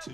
two,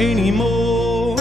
anymore.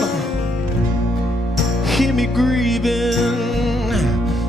Hear me grieving,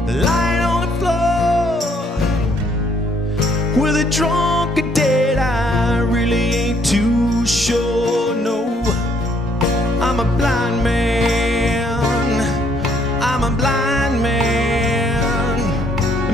lying on the floor with a drunken dead. I really ain't too sure. No, I'm a blind man. I'm a blind man.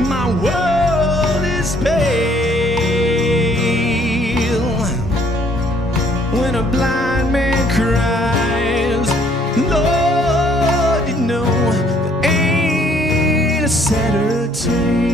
My world is pale. A sadder tale.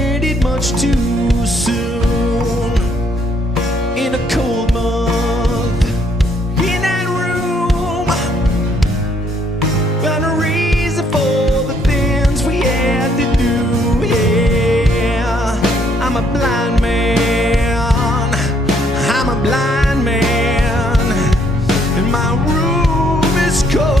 and my room is cold.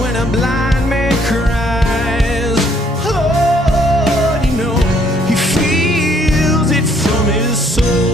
When a blind man cries, Lord, you know, he feels it from his soul.